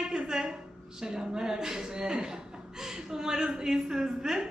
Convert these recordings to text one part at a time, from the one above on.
herkese. Selamlar herkese. Umarız iyisinizdir.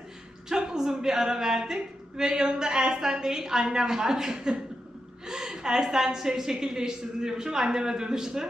Çok uzun bir ara verdik ve yanımda Ersen değil annem var. Ersen şey şekil değiştirdi diyormuşum anneme dönüştü.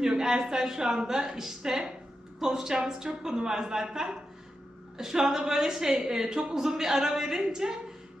Yok Ersen şu anda işte konuşacağımız çok konu var zaten. Şu anda böyle şey e, çok uzun bir ara verince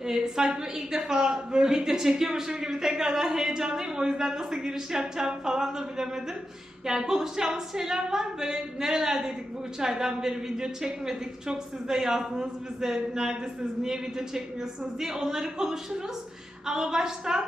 e, sanki böyle ilk defa böyle video çekiyormuşum gibi tekrardan heyecanlıyım. O yüzden nasıl giriş yapacağımı falan da bilemedim. Yani konuşacağımız şeyler var. Böyle nerelerdeydik bu üç aydan beri video çekmedik. Çok siz de yazdınız bize neredesiniz, niye video çekmiyorsunuz diye. Onları konuşuruz. Ama baştan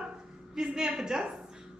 biz ne yapacağız?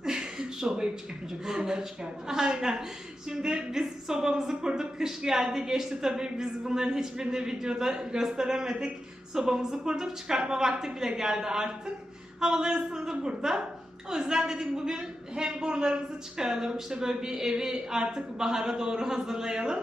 Sobayı çıkaracak, buraları çıkaracağız. Aynen. Şimdi biz sobamızı kurduk. Kış geldi, geçti tabii. Biz bunların hiçbirini videoda gösteremedik. Sobamızı kurduk. Çıkartma vakti bile geldi artık. Havalar ısındı burada. O yüzden dedik bugün hem borularımızı çıkaralım, işte böyle bir evi artık bahara doğru hazırlayalım.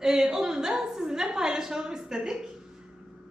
Ee, onu da sizinle paylaşalım istedik.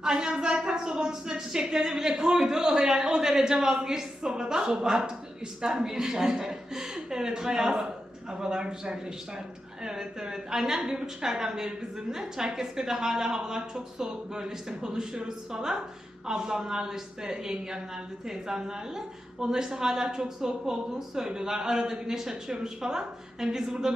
Annem zaten sobanın üstüne çiçeklerini bile koydu. O yani o derece vazgeçti sobadan. Soba artık istenmiyor zaten. Evet bayağı Hava, havalar güzelleşti artık. Evet evet. Annem bir buçuk aydan beri bizimle. Çerkezköy'de hala havalar çok soğuk böyle işte konuşuyoruz falan. Ablamlarla işte yengemlerle, teyzemlerle. Onlar işte hala çok soğuk olduğunu söylüyorlar. Arada güneş açıyormuş falan. Yani biz burada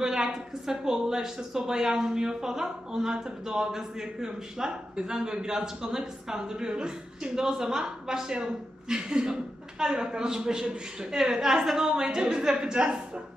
böyle artık kısa kollular işte soba yanmıyor falan. Onlar tabii doğalgazı yakıyormuşlar. O yüzden böyle birazcık onları kıskandırıyoruz. Şimdi o zaman başlayalım. Hadi bakalım. İş başa düştü. Evet, Ersen olmayınca biz yapacağız.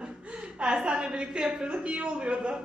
Ersen'le birlikte yapıyorduk, iyi oluyordu.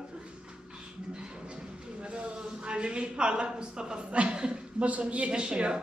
Umarım Annemin parlak Mustafa'sı Masanın yetişiyor. koyalım.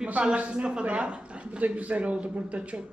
Bir Masanın parlak Mustafa daha. Bu da güzel oldu burada çok.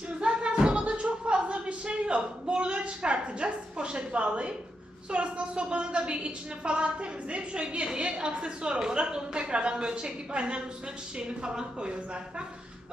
Şimdi zaten sobada çok fazla bir şey yok. Boruları çıkartacağız, poşet bağlayıp. Sonrasında sobanın da bir içini falan temizleyip şöyle geriye aksesuar olarak onu tekrardan böyle çekip annem üstüne çiçeğini falan koyuyor zaten.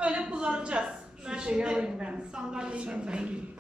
Öyle kullanacağız. Ben ben. sandalyeyi getireyim.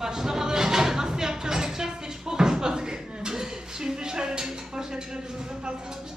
Başlamadan önce nasıl yapacağız edeceğiz hiç konuşmadık. Şimdi şöyle bir poşetlerimizi hazırladık.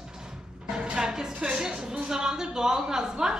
Herkes köyde uzun zamandır doğal gaz var.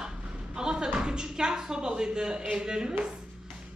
Ama tabii küçükken sobalıydı evlerimiz.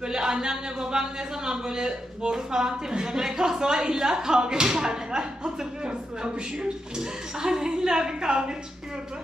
Böyle annemle babam ne zaman böyle boru falan temizlemeye kalksalar illa kavga ederler. Hatırlıyor musun? Kapışıyoruz. Aynen illa bir kavga çıkıyordu.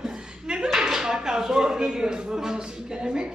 Neden acaba kavga Zor geliyordu babana silkelemek.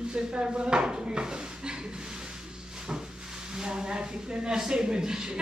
Bu sefer bana tutmuyordu. Yani erkeklerin en sevmediği şey.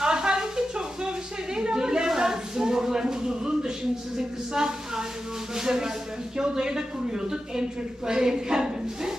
Aa, Halbuki çok zor bir şey değil ama Diller var. Bizim borularımız uzun da şimdi sizin kısa. Aynen onda Biz de herhalde. biz iki odayı da kuruyorduk. En çocuklara en kendimize.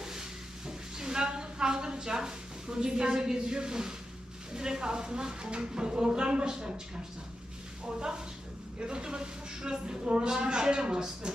Kaldıracağım. Koca geze geziyordum. Direkt altına onu Oradan baştan çıkarsan. oradan mı çıkıyor? Ya da dur bakayım şurası. Orası Daha düşer ama aslında.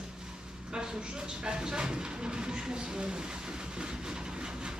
Bak şimdi şunu çıkartacağım. Düşmesin öyle.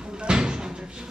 Oradan düşecek.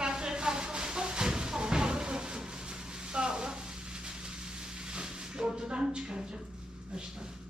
Ben şöyle kalktım. Hop. Tamam. Orada. Sağ ol. Ortadan çıkaracağım? Baştan.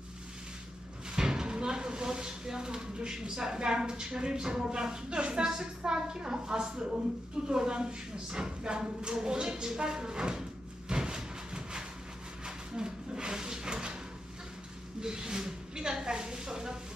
Zor çıkıyor ama. Dur şimdi sen, ben bunu çıkarayım sen oradan tut. Dur sen düşmesin. çık sakin ol. Aslı onu tut oradan düşmesin. Ben bunu Onu hiç çıkartma. Hı. Dur şimdi. Bir dakika hiç oynatma.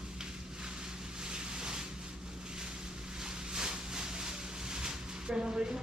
Ben alayım.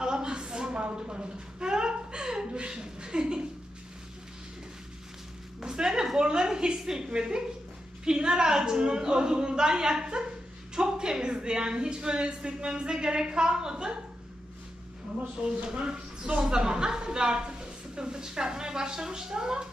Alamazsın. Tamam aldım aldım. Dur şimdi. Bu sene boruları hiç silkmedik. Pinar ağacının odunundan yaktık. Çok temizdi yani. Hiç böyle silkmemize gerek kalmadı. Ama son zaman Son zamanlar tabii artık sıkıntı çıkartmaya başlamıştı ama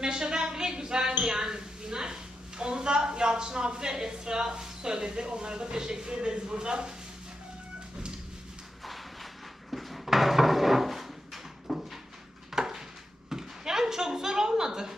meşeden bile güzeldi yani Pinar. Onu da Yalçın abi ve Esra söyledi. Onlara da teşekkür ederiz burada. Yani çok zor olmadı.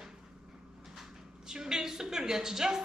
Şimdi bir süpürge açacağız.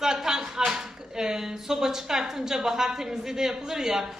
Zaten artık e, soba çıkartınca bahar temizliği de yapılır ya.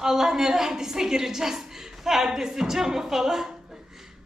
Allah ne verdiyse gireceğiz. Perdesi, camı falan.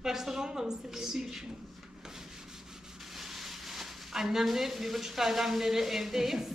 Baştan onunla mı sileyim? Annemle bir buçuk aydan beri evdeyiz.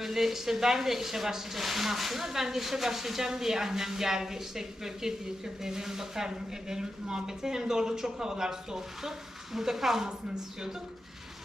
Böyle işte ben de işe başlayacaktım aslında. Ben de işe başlayacağım diye annem geldi. İşte böyle kediye köpeğe benim bakarım ederim muhabbeti. Hem de orada çok havalar soğuktu. Burada kalmasını istiyorduk.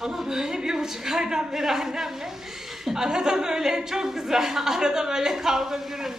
Ama böyle bir buçuk aydan beri annemle arada böyle çok güzel, arada böyle kavga gürültü.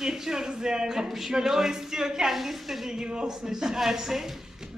geçiyoruz yani. Kapışıyoruz. Böyle o istiyor kendi istediği gibi olsun her şey.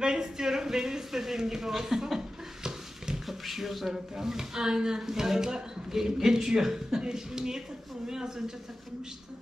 Ben istiyorum benim istediğim gibi olsun. Kapışıyoruz arada ama Aynen. Arada gelip geçiyor. E, şimdi niye takılmıyor? Az önce takılmıştı.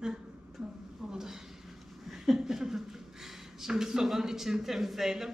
Heh, oldu. şimdi sobanın içini temizleyelim.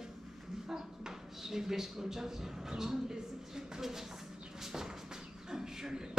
Şey bez koyacağız ya. Tamam, bezi direkt koyacağız. Şöyle.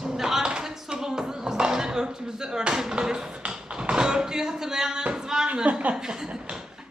Şimdi artık sobamızın üzerine örtümüzü örtebiliriz. Bu örtüyü hatırlayanlarınız var mı?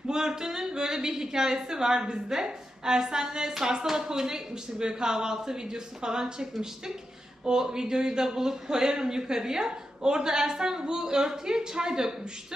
Bu örtünün böyle bir hikayesi var bizde. Ersen'le Sarsala koyuna gitmiştik böyle kahvaltı videosu falan çekmiştik. O videoyu da bulup koyarım yukarıya. Orada Ersen bu örtüye çay dökmüştü.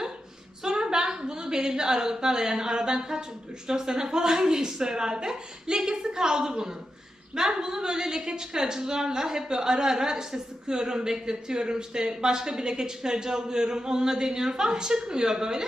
Sonra ben bunu belirli aralıklarla yani aradan kaç 3-4 sene falan geçti herhalde. Lekesi kaldı bunun. Ben bunu böyle leke çıkarıcılarla hep böyle ara ara işte sıkıyorum, bekletiyorum, işte başka bir leke çıkarıcı alıyorum, onunla deniyorum falan çıkmıyor böyle.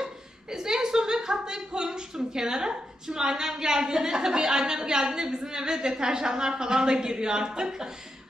En son böyle katlayıp koymuştum kenara. Şimdi annem geldiğinde, tabii annem geldiğinde bizim eve deterjanlar falan da giriyor artık.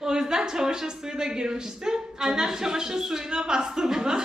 O yüzden çamaşır suyu da girmişti. Annem Çamaşır suyuna bastı bunu.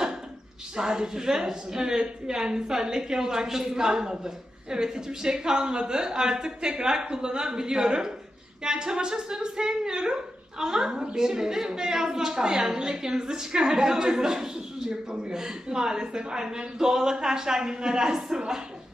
Sadece Ve evet yani sen leke olarak Hiçbir şey kalmadı. Evet hiçbir şey kalmadı. Artık tekrar kullanabiliyorum. Yani çamaşır suyunu sevmiyorum ama, Ama bembeyaz şimdi oldu. Hiç beyazlattı kalmadı. yani lekemizi çıkardı. Ben O yüzden çamaşır susuz yapamıyorum. Maalesef annem doğala karşı annemin alerjisi var.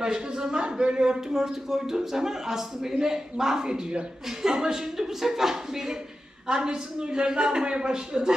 Başka zaman böyle örtü örtü koyduğum zaman Aslı beni mahvediyor. Ama şimdi bu sefer benim annesinin huylarını almaya başladı.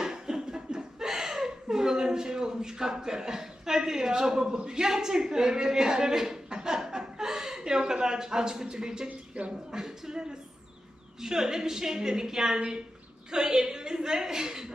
Buralarım şey olmuş kapkara. Hadi ya. Soba bu. Gerçekten. Evet, yani. ya o kadar çok. Azıcık ütüleyecektik ya. Götürürüz. Şöyle bir şey dedik yani köy evimizde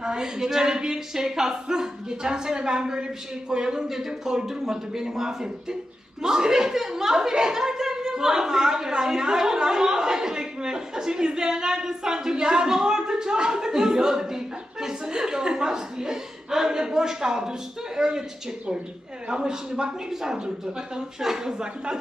Ay, böyle geçen, bir şey kastı. geçen sene ben böyle bir şey koyalım dedim koydurmadı beni mahvetti. Mahvetti, mahvetti derken ne Koyma, mahvetti? hayır hayır, hayır, mahvetmek mi? Şimdi izleyenler de sence bizi Yani- bağırdı, çağırdı. Yok değil. Kesinlikle olmaz diye. Öyle boş kaldı üstü, öyle çiçek koydum. Evet. Ama şimdi bak ne güzel durdu. Bakalım şöyle uzaktan.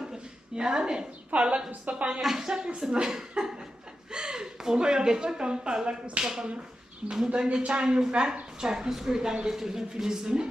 Yani Parlak Mustafa'nı yakacak mısın? onu geç, bakalım parlak Mustafa'nı. bunu da geçen yıl ben Çerkezköy'den getirdim filizini.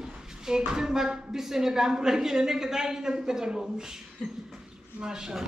Ektim bak bir sene ben buraya gelene kadar yine bu kadar olmuş. Maşallah.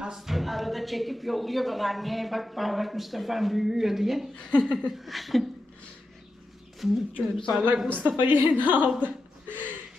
Aslı arada çekip yolluyor bana anneye bak parlak Mustafa'm büyüyor diye. Çok Parlak. Mustafa yerini aldı.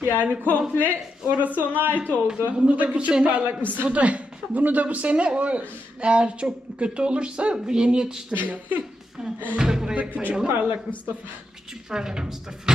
Yani komple orası ona ait oldu. Bunu da bu küçük sene- parlak Mustafa. Bu da bunu da bu sene o eğer çok kötü olursa yeni yetiştiriyor. Onu da Bu buraya da küçük koyalım. parlak Mustafa. Küçük parlak Mustafa.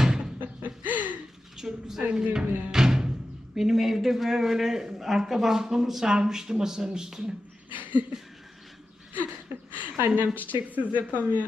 Çok güzel. Annem ya. Benim evde böyle arka balkonu sarmıştı masanın üstüne. Annem çiçeksiz yapamıyor.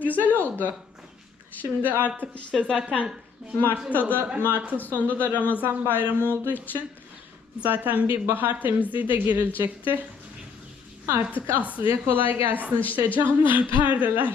Güzel oldu. Şimdi artık işte zaten Mart'ta da Mart'ın sonunda da Ramazan bayramı olduğu için zaten bir bahar temizliği de girilecekti. Artık Aslı'ya kolay gelsin işte camlar, perdeler,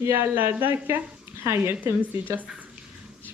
yerler derken her yeri temizleyeceğiz.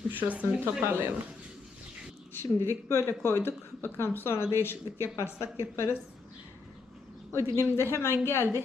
Şurasını bir toparlayalım. Şimdilik böyle koyduk. Bakalım sonra değişiklik yaparsak yaparız. O dilim de hemen geldi.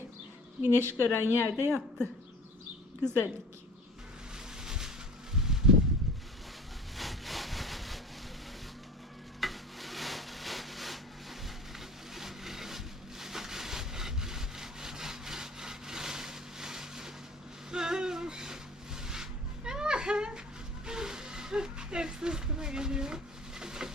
Güneş gören yerde yaptı. Güzellik.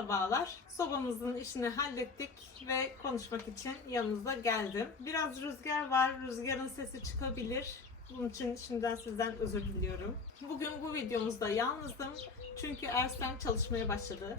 Merhabalar. Sobamızın işini hallettik ve konuşmak için yanınıza geldim. Biraz rüzgar var, rüzgarın sesi çıkabilir. Bunun için şimdiden sizden özür diliyorum. Bugün bu videomuzda yalnızım çünkü Ersen çalışmaya başladı.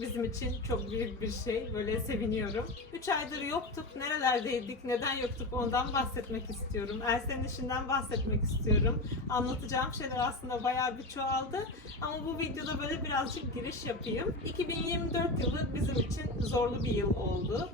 Bizim için çok büyük bir şey. Böyle seviniyorum. 3 aydır yoktuk. Nerelerdeydik, neden yoktuk ondan bahsetmek istiyorum. Ersen'in işinden bahsetmek istiyorum. Anlatacağım şeyler aslında bayağı bir çoğaldı. Ama bu videoda böyle birazcık giriş yapayım. 2024 yılı bizim için zorlu bir yıl oldu.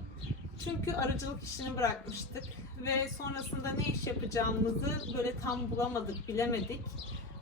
Çünkü aracılık işini bırakmıştık ve sonrasında ne iş yapacağımızı böyle tam bulamadık, bilemedik.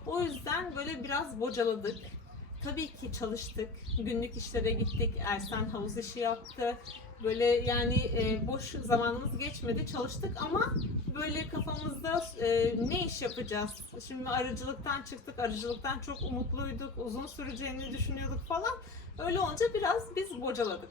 O yüzden böyle biraz bocaladık. Tabii ki çalıştık. Günlük işlere gittik. Ersen havuz işi yaptı. Böyle yani e, boş zamanımız geçmedi. Çalıştık ama böyle kafamızda e, ne iş yapacağız? Şimdi arıcılıktan çıktık. Arıcılıktan çok umutluyduk. Uzun süreceğini düşünüyorduk falan. Öyle olunca biraz biz bocaladık.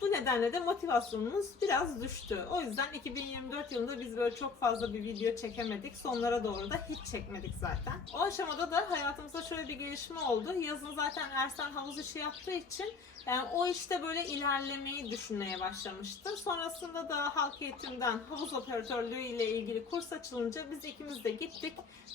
Bu nedenle de motivasyonumuz biraz düştü. O yüzden 2024 yılında biz böyle çok fazla bir video çekemedik. Sonlara doğru da hiç çekmedik zaten. O aşamada da hayatımızda şöyle bir gelişme oldu. Yazın zaten Ersen havuz işi yaptığı için yani o işte böyle ilerlemeyi düşünmeye başlamıştı. Sonrasında da halk eğitimden havuz operatörlüğü ile ilgili kurs açılınca biz ikimiz de gittik.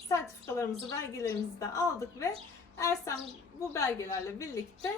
Sertifikalarımızı, belgelerimizi de aldık ve Ersen bu belgelerle birlikte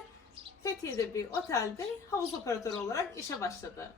Fethiye'de bir otelde havuz operatörü olarak işe başladı.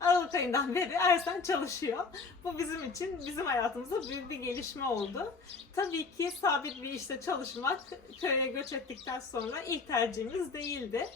Aralık ayından beri Ersen çalışıyor. Bu bizim için, bizim hayatımızda büyük bir gelişme oldu. Tabii ki sabit bir işte çalışmak köye göç ettikten sonra ilk tercihimiz değildi.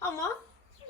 Ama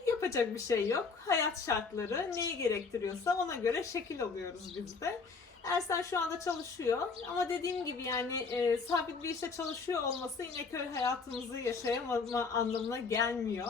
yapacak bir şey yok. Hayat şartları neyi gerektiriyorsa ona göre şekil alıyoruz biz de. Ersen şu anda çalışıyor ama dediğim gibi yani e, sabit bir işte çalışıyor olması yine köy hayatımızı yaşayamama anlamına gelmiyor.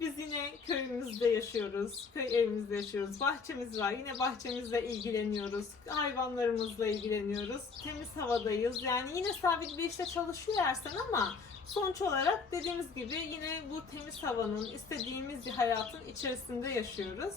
Biz yine köyümüzde yaşıyoruz, köy evimizde yaşıyoruz, bahçemiz var, yine bahçemizle ilgileniyoruz, hayvanlarımızla ilgileniyoruz, temiz havadayız. Yani yine sabit bir işte çalışıyor Ersen ama sonuç olarak dediğimiz gibi yine bu temiz havanın, istediğimiz bir hayatın içerisinde yaşıyoruz.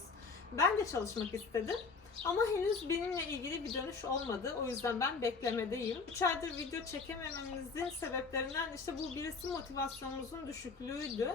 Ben de çalışmak istedim. Ama henüz benimle ilgili bir dönüş olmadı. O yüzden ben beklemedeyim. 3 aydır video çekemememizin sebeplerinden işte bu birisi motivasyonumuzun düşüklüğüydü.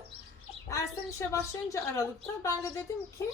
Ersen işe başlayınca Aralık'ta ben de dedim ki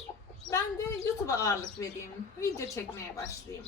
ben de YouTube'a ağırlık vereyim. Video çekmeye başlayayım.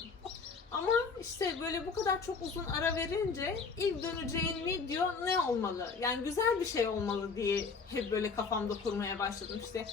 Ama işte böyle bu kadar çok uzun ara verince ilk döneceğin video ne olmalı? Yani güzel bir şey olmalı diye hep böyle kafamda kurmaya başladım. İşte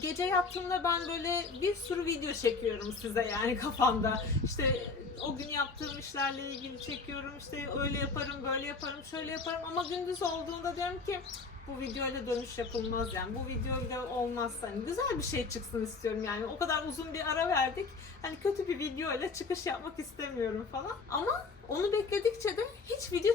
gece yattığımda ben böyle bir sürü video çekiyorum size yani kafamda. İşte o gün yaptığım işlerle ilgili çekiyorum. İşte öyle yaparım, böyle yaparım, şöyle yaparım ama gündüz olduğunda diyorum ki bu videoyla dönüş yapılmaz yani. Bu videoyla olmaz hani güzel bir şey çıksın istiyorum yani. O kadar uzun bir ara verdik. Hani kötü bir videoyla çıkış yapmak istemiyorum falan. Ama onu bekledikçe de hiç video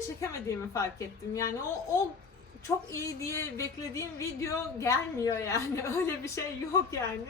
çekemediğimi fark ettim. Yani o o çok iyi diye beklediğim video gelmiyor yani. Öyle bir şey yok yani.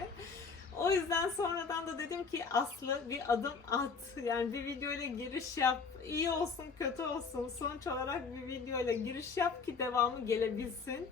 O yüzden sonradan da dedim ki Aslı bir adım at. Yani bir videoyla giriş yap. İyi olsun kötü olsun. Sonuç olarak bir videoyla giriş yap ki devamı gelebilsin.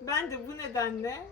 Ben de bu nedenle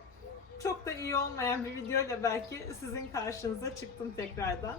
çok da iyi olmayan bir videoyla belki sizin karşınıza çıktım tekrardan.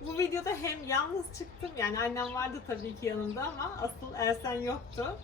Bu videoda hem yalnız çıktım yani annem vardı tabii ki yanımda ama asıl Ersen yoktu.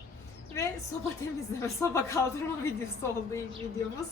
Ve soba temizleme, soba kaldırma videosu oldu ilk videomuz.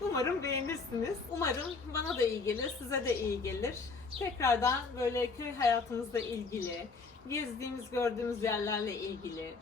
Umarım beğenirsiniz. Umarım bana da iyi gelir, size de iyi gelir. Tekrardan böyle köy hayatımızla ilgili, gezdiğimiz, gördüğümüz yerlerle ilgili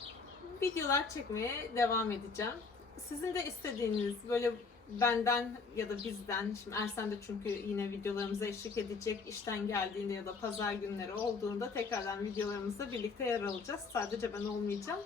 videolar çekmeye devam edeceğim. Sizin de istediğiniz böyle benden ya da bizden, şimdi Ersen de çünkü yine videolarımıza eşlik edecek işten geldiğinde ya da pazar günleri olduğunda tekrardan videolarımızda birlikte yer alacağız. Sadece ben olmayacağım.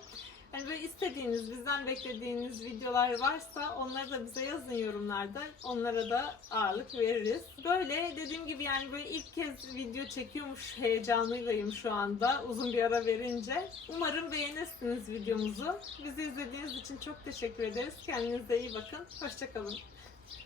Yani böyle istediğiniz, bizden beklediğiniz videolar varsa onları da bize yazın yorumlarda. Onlara da ağırlık veririz. Böyle dediğim gibi yani böyle ilk kez video çekiyormuş heyecanlıyım şu anda uzun bir ara verince. Umarım beğenirsiniz videomuzu. Bizi izlediğiniz için çok teşekkür ederiz. Kendinize iyi bakın. Hoşçakalın.